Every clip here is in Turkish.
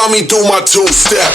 Watch me do my two step.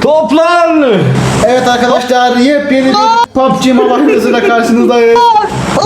Toplan! Evet arkadaşlar yepyeni bir PUBG Mobile hızıyla karşınızdayız.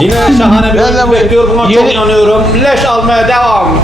Yine şahane bir oyun bekliyor. Buna çok inanıyorum. Leş almaya devam.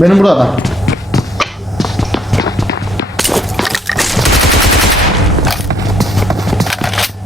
Benim burada adam.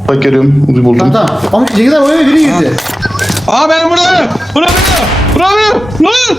Bak geliyorum. Uzi buldum. Tamam tamam. Ama abi oraya biri girdi. Aa benim burada. Bura benim. Bura benim. Lan.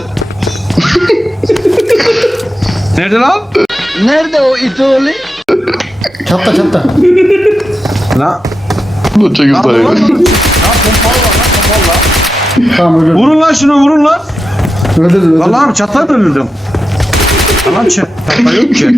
Nerede lan? Çatla çatla. Lan. Bu çekil dayı. Tamam öldürdüm. Vurun lan şunu vurun lan. Öldürdüm öldürdüm. Allah'ım çatlar öldürdüm. Lan çatlar yok ki.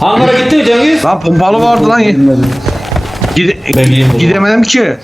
Hangara gitti mi Cengiz? Lan pompalı vardı lan. Gide o gidemedim ki.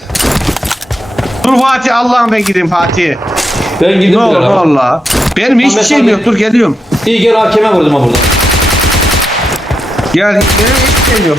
Dur Fatih Allah'ım ben gideyim Fatih. Ben Ne olur biraz. valla. Benim hiçbir Ahmet şeyim abi. yok dur geliyorum. İyi gel hakeme vurdum ha burada. Gel benim hiçbir şeyim yok.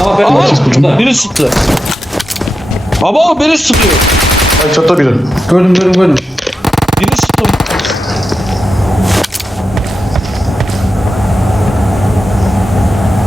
Ama ben Ama burada. biri sıktı. Baba biri sıkıyor. Ay çatla biri. Gördüm gördüm gördüm. Biri sıktı.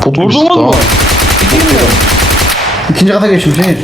Gibi Vurdunuz mu? İkinci kata geçtim Cengiz.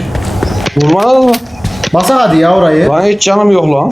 Vurmadın mı? Basa hadi ya orayı. Lan hiç canım yok lan.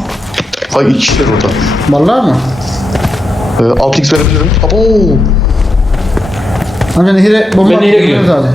Ay iki kişiler orada. Vallahi mı? Ee, 6x verebilirim. Abo. Amca nehire bomba Ben nehire gidiyorum. hadi.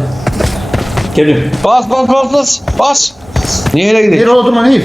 Geliyorum. Bas bas bas bas. Bas. Nereye Nehir gidelim? orada durma nehir.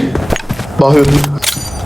Bakıyor.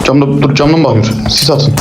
Camda dur camdan bakıyor. Sis atın.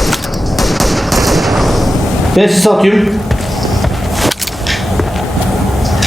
Ben sizi satıyorum.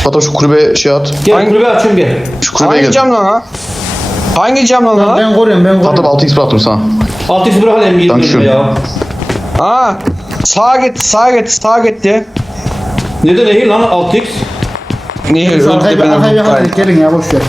Hatta şu kulübe şey at. Gel Hangi- kulübe açıyorum gel. Şu kulübeye Hangi gel. cam lan ha? Hangi cam lan Ben, ben koruyorum ben koruyorum. 6x bıraktım sana. Alt üstü bırak hem Dankeschön. 20 ya. Ha? Sağa git, sağa git, sağa gitti. Neden nehir lan 6x? Niye Biz arkayı, öldü arkayı bir halledik gelin ya boş ver.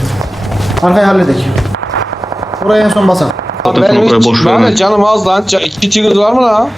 Arkayı halledik. Oraya en son basak. Zaten Benim sonra hiç, boş bana verme. canım az lan. Ca- İki çiğniz var mı lan?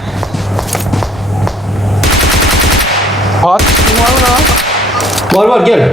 Fatih var mı lan? Var var gel.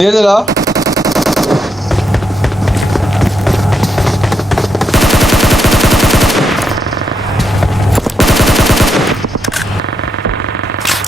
Nerede lan?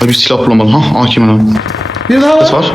Ay bir silah bulamadım. Ha hakim lan. Bir daha var. var.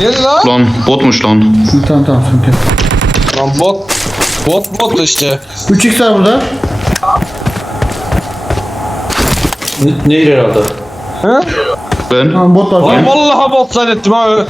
Nerede lan? Lan botmuş lan. Hı, Tamam tamam sıkıntı yok. Lan bot. Bot bot işte. 3x var burada. N- Nehir herhalde. He? Ben. Tamam bot var. Lan vallahi bot zannettim ha. Ö-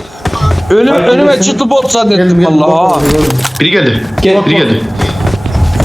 Önüm, Ay, önüme çıktı bot Geldim zannettim geldim. bot vallahi var, ha. gördüm. Biri geldi. Gel. Biri geldi.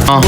Ha.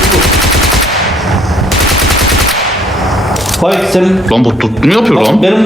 Hayır sen Lan bot tut. Ne yapıyor lan? benim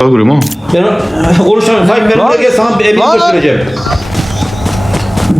Ben görüyorum ha. ben konuşamıyorum. Hayır ben Lan. buraya gel sana bir emin göstereceğim.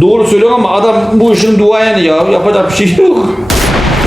Doğru söylüyorum ama adam bu işin duayeni ya. Yapacak bir şey yok.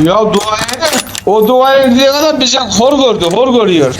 Ya duaya o duaya diye kadar bize hor gördü, hor görüyor.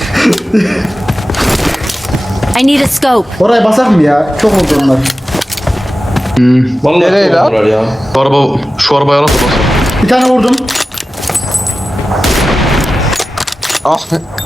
I need a scope. Oraya basak mı ya? Çok oldu onlar. Vallahi Nereye lan? ya. Şu araba, şu arabaya arat bas. Bir tane vurdum. Ah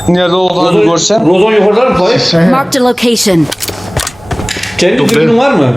nerede olduğunu Rozon, görsem. Rozon yukarıda mı koy? He he. Marked a location. Be. dürbünün var mı?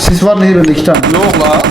Sis var nehir bende iki tane. Yok la.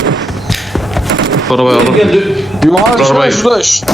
Arabaya arat. Gel, dü- Yukarı şurada Arabayı. şurada. şu-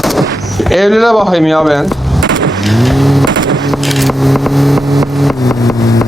Evlere bakayım ya ben.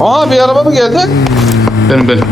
Aa bir araba mı geldi? Benim benim.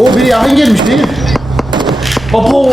O biri yakın gelmiş değil mi? Apo.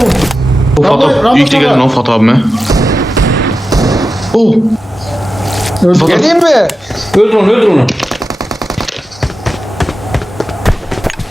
Rambo, Fatih. Rambo ki de geldin sana. lan Fatih abime. Oh. Öldü. Geleyim mi? Öldür onu öldür onu.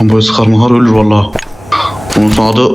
Lan böyle sıkarma har ölür valla. Onun sonra adı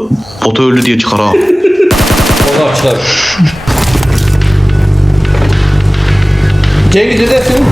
bota öldü diye çıkar ha. Vallahi çıkar. Cengiz neredesin?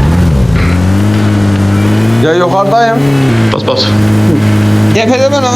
Ya yukarıdayım. Bas bas. Tepede ben ha.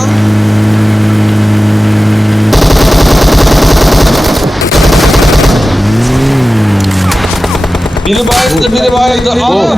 Biri bayıldı, biri bayıldı. Aa!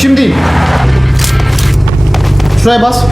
Şimdi. Şuraya bas.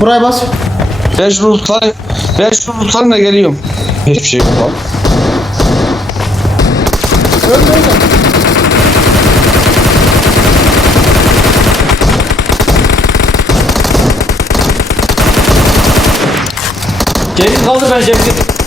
Buraya bas. 5 ruhlar, 5 ruhlarla geliyorum. Hiçbir şey yok lan. Ölme ölme. Cemil kaldı ben Cemil'i.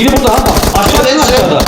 Biri burada ha. Aşağıda en Neyse. aşağıda.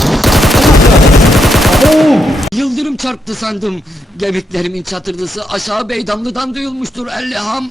Yıldırım çarptı sandım. Gemiklerin çatırdısı aşağı beydanlıdan duyulmuştur Elleham.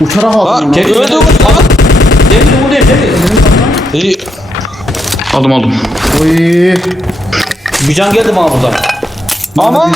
Uçarak aldım. Cengiz Öldü lan? Cengiz buradayım Cengiz. İyi. Aldım aldım. Oy. Bir can geldi bana buradan. Ama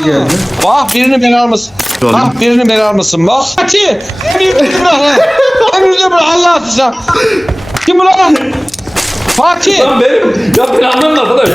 bak birini ben almasın. Bak birini ben almasın bak. Fatih. Emir bırak. Emir bırak Allah atacağım. Kim bu lan? Fatih. Lan benim. Ya beni anlamın arkadaş.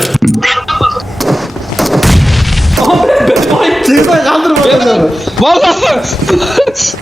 Aha ben ben ay. Cengiz kaldırma adamı. Vallahi.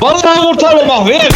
Vallahi kurtarma bak ver.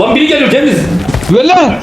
Lan biri geliyor Cengiz. Ver lan.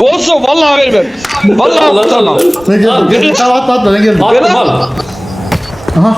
Olsun vallahi vermem. Vallahi Allah kurtarma. Allah. Ne geldi? Tamam atma atma ne geldi? Attım al. Aha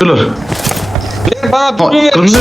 Dur. Ver bana Ha, bunu ver. Kırmızı.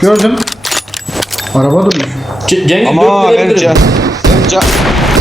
Gördüm. Araba. C- Cengiz Ama dört ben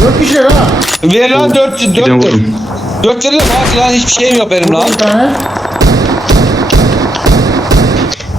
Dört kişiler ha. Ver lan dört, Bir de dört, dört. Dört lira Fatih lan hiçbir şeyim yok benim lan. Bir tane.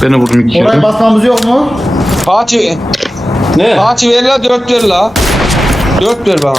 Ben de vurdum iki Oraya kere. basmamız yok mu? Fatih, Ne? Fatih ver lan dört ver la. Dört ver bana.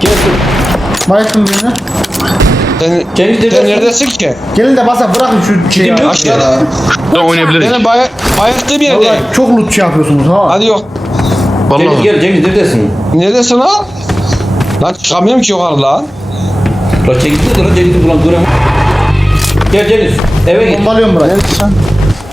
Gel. Bayıttım birini. Sen, Cengiz de sen neredesin ki? Gelin de basa bırakın şu şeyi. Aşağıda. Ben oynayabiliriz. Benim bay bayılttığım yerde. Vallahi çok loot şey yapıyorsunuz ha. Hadi yok. Cengiz Vallahi. gel Cengiz neredesin? Neredesin lan? Lan çıkamıyorum ki yukarı lan. La Cengiz nerede lan Cengiz'i bulan duramam. Gel Cengiz eve git. Bombalıyorum burayı. Neredesin?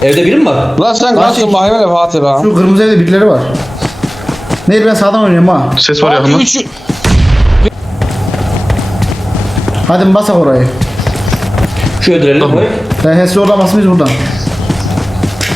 Evde biri mi var? Lan sen Lan kaçsın şey- bakayım hele Fatih lan. Şu kırmızı evde birileri var. Neydi ben sağdan oynuyorum ha. Ses var yakında. üç, Hadi basak orayı. Şu ödülerini Tamam. koy. Ben hepsi oradan basmayız buradan.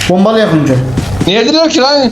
Bombalı yakınca. neredeler ki lan?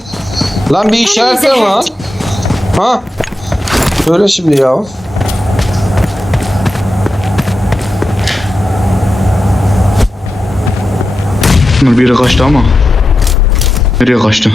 Lan bir işaret ver lan. Ha? Söyle şimdi ya. Bunlar bir yere kaçtı ama. Nereye kaçtı?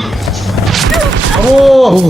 Oo.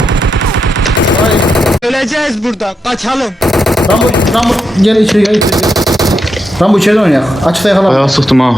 Öleceğiz burada kaçalım. Rambo, Rambo gel içeri gel içeri. Rambo içeriden oynayak. Açıkta yakalama. Bayağı sıktım ha.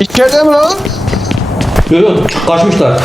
İçeride mi lan? Yok yok kaçmışlar.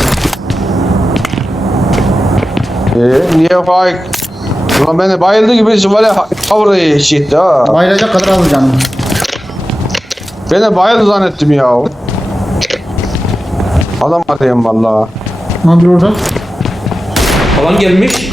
Ee, niye faik? Ulan beni bayıldı gibi böyle kavrayı işitti ha. Bayılacak kadar az canım. Beni bayıldı zannettim ya. Adam arayayım valla. Ne yapıyor orada? Falan gelmiş.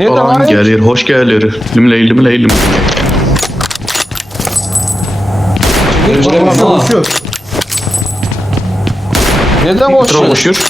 Nerede Falan lan? gelir, hoş gelir. Lim. Buraya baksana. Konuşuyor. Nereden Sıra koşuyor? koşuyor.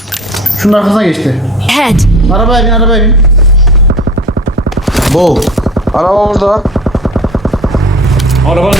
Şunun arkasına geçti. Ahead! Arabaya bin arabaya bin. Bo. Araba burada. Arabanın var mı?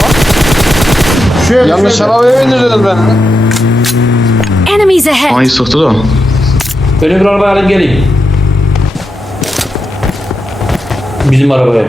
ha? Şöyle Yanlış şöyle. arabaya bindirdiler beni. Enemies ahead! Ay sıktı da. Ben öbür arabaya alayım geleyim. Bizim arabaya.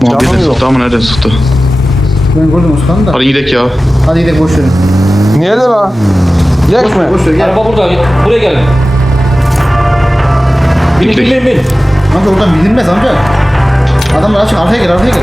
Aa, Muhabbet canım yok. sıktı ama nerede sıktı? Ben gördüm Oskan'ı da. Hadi gidelim ya. Hadi gidelim boş verin. Nerede lan? Gidek mi? Boş ver gel. Araba burada. Buraya gelin. Bin bin Gittik. bin bin. Amca oradan bilinmez amca. Adamlar açık arkaya gel arkaya gel.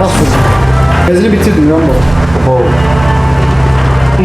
Bas şuradan. Bezini bitirdim Rambo.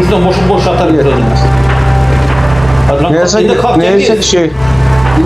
Şuradan boşu boş atar. Hadi lan. Neyse, kalk neyse Cengiz. şey.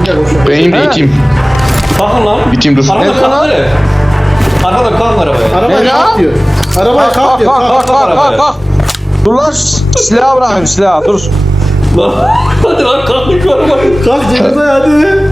De. Benim bir He. iteyim. Kalkın lan. Biteyim dur. Arabada kalk lan? nereye? Arkada kalkın arabaya. Arabaya Ne kalk diyor. Arabaya kalk Kalk diyor. kalk Kalk. kalk kalk kalk kalk. Dur lan silahı bırakayım silahı dur. Lan, Hadi lan kalkın şu arabaya. Kalk Cengiz hadi.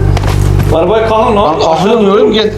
Arabaya kalkın lan. Lan kalkıyorum git.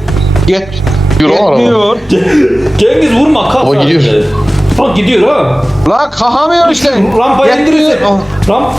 Git. Yürü o araba. Gitmiyor. Cengiz vurma kalk. O lan. gidiyor. Bak gidiyor ha. Lan kalkamıyor işte. Rampaya indirirse. Ramp.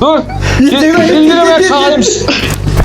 Dur. Git, İndirime git, kalkayım.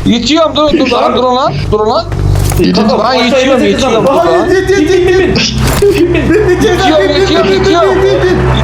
Yitiyorum dur dur lan dur lan. Dur lan. Dur Bin git bin git. bin bin. Bin bin. Yetiyorum yetiyorum yetiyorum.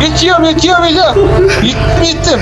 Yitiyorum yitiyorum yitiyorum. Gittim gittim.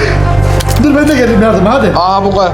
Dur ben de geldim yardıma hadi. Aa bu kadar.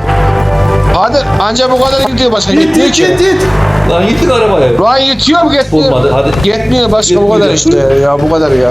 Hadi anca bu kadar gidiyor başka Git gitmiyor git ki. git git. Lan gittik arabaya. Lan yitiyorum gitmiyor. Olmadı, hadi. Gitmiyor başka bu kadar Gitmiyor. işte ya bu kadar ya.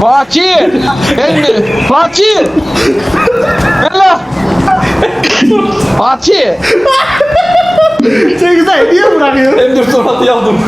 Fatih! Ben mi? Fatih! Gel lan! Fatih! Dayı niye bırakıyorsun? M4 sonatı aldım.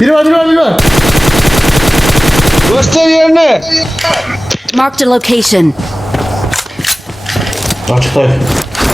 Biri var biri var biri var. Göster yerini! Marked a location. Açıktayım.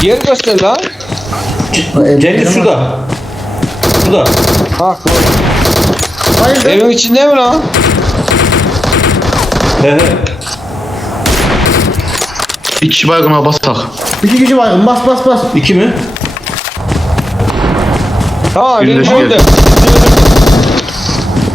Yer göster lan. Cengiz şurada. Şurada. Bak Hayır. evin içinde mi lan? He he. İki kişi baygına basak. İki kişi var. Bas bas bas. İki mi? Tamam Birinde beni şey- öldü.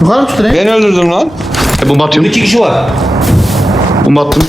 Yukarı mı çıktı ne? Ben öldürdüm lan. E, bomba Burada atıyorum. iki kişi var. Bomba attım.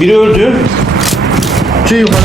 Biri öldü. Şey yukarı.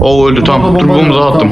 O öldü tamam. Bomba, Dur bomba, bomba daha attım.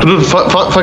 Dur dur fa fa fa.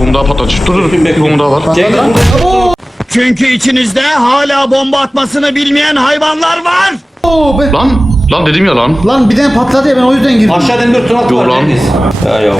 Bomba daha patlatacak. Dur dur. Bekleyin. bomba daha var. Cengiz burada. Çünkü içinizde hala bomba atmasını bilmeyen hayvanlar var. Oo be. Lan lan dedim ya lan. Lan bir tane patladı ya ben o yüzden girdim. Aşağıda M4 sonatı Yok var lan. Cengiz. Ya ya.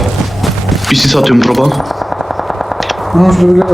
Bir sis atıyorum drop'a. Ha şurada bir var.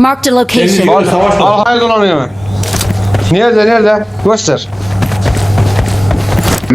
Marked a location. Al hayır dolanıyor. Nerede nerede? Göster.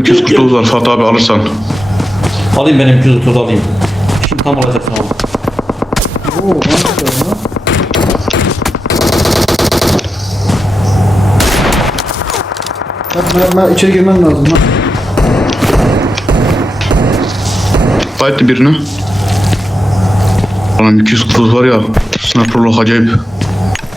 249 var Fatih abi alırsan. Alayım benim 230 alayım. Şimdi tam olacak sana. Oo içeri girmem lazım lan. Bayıttı birini. Lan 249 var ya. Sniper'lık acayip.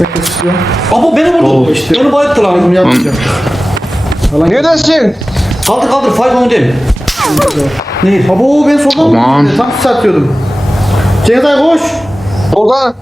Bekle. Abo beni vurdu. Oo, işte. Beni bayılttı lan. Bunu yapmayacağım. Alan Neredesin? Kaldır kaldır fight on dem. Ne? Abo ben soldan Aman. Tam sis atıyordum. Cengiz dayı koş. Soldan.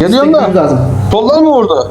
Geliyorum da. lazım. Soldan mı vurdu?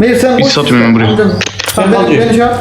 Neyse sen Hiç koş. satmıyorum ben buraya. Sen Ben beni, beni çağır.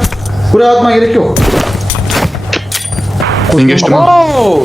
Buraya atma gerek yok. Ben geçtim. Oo!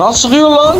Nasıl sıkıyor lan?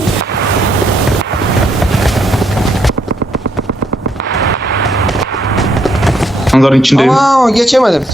Hangarın içindeyim. Aa geçemedim.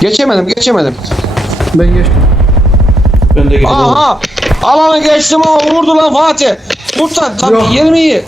Geçemedim geçemedim. Ben geçtim. Ben de geldim. Aha! Alanı geçtim ama vurdu lan Fatih. Kurtar Yok. tabii yerimi iyi.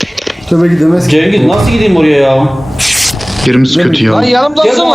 Tövbe gidemez ki. Cengiz nasıl gideyim oraya ya? Yerimiz kötü Lan ya. yanımdasın Gel lan.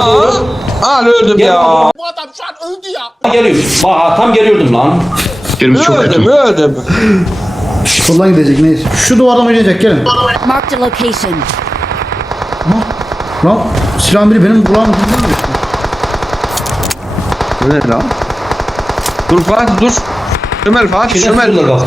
bana Ha öldüm Gel ya. bana. Bu adam şu an öldü ya. Geliyorum. Bak tam geliyordum lan. Yerimiz çok kötü. Öldüm öldüm. Soldan gidecek neyse. Şu duvardan oynayacak gelin. Marked a location. Lan silahın biri benim kulağım mu? Bu ne lan? Dur Fatih dur. Ömer Fatih bak.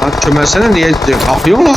Fatih çömersene niye kalkıyor mu?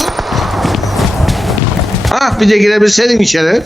Ha bir de girebilseydin içeri.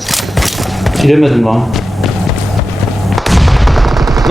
Giremedim lan.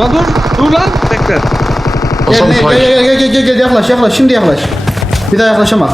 Lan dur dur lan bekle. Gel, Hasan ne- gel, Fay. gel, gel, gel, gel, gel, yaklaş, yaklaş, şimdi yaklaş. Bir daha yaklaşamaz.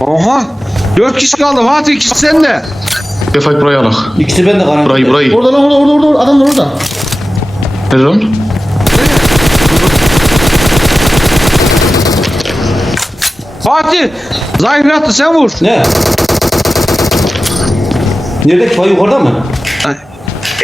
Oha. Dört kişi kaldı Fatih ikisi sende. Defak burayı alak. İkisi ben de garanti. Burayı burayı. Orada lan, orada, orada, orada, orada. adam var orada. Nerede lan? Fatih. Zahir attı sen vur. Ne? Nerede? Fay yukarıda mı?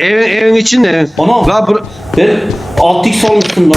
Evin, evin içinde. Ana. La bıra- Ben 6x almıştım lan.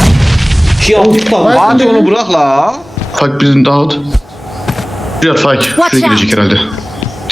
Şey 6x aldım. Vay. Fatih onu bırak la. Fak bizim dağıt. Riyad Fak. Şuraya girecek herhalde.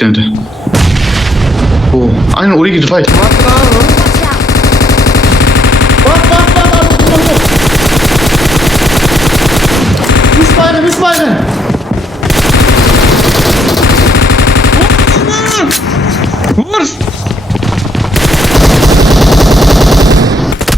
Denedi. Oo. Aynen oraya gitti Fak. Bak, bak, bak, bak, bak, bak, bak. Üç baygın, üç baygın. Vur.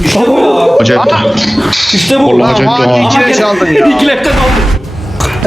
İşte bu ya. Acayip. İşte bu. Vallahi acayip. Fatih ha. ikile çaldın ya. İkilepten aldım.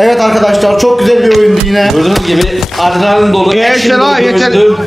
Evet arkadaşlar çok güzel bir oyundu yine. Gördüğünüz gibi adrenalin dolu. Yeter action ha, dolu yeter. oyundu.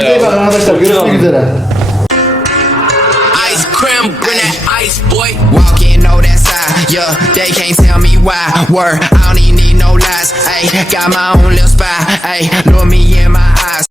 İyi bakın arkadaşlar görüşmek üzere. Ice cream, bring that ice, boy. Walk in, know that side. Yeah, they can't tell me why. Word, I don't even need no lies. Ayy, got my own little spy. Ayy, look me in my eyes.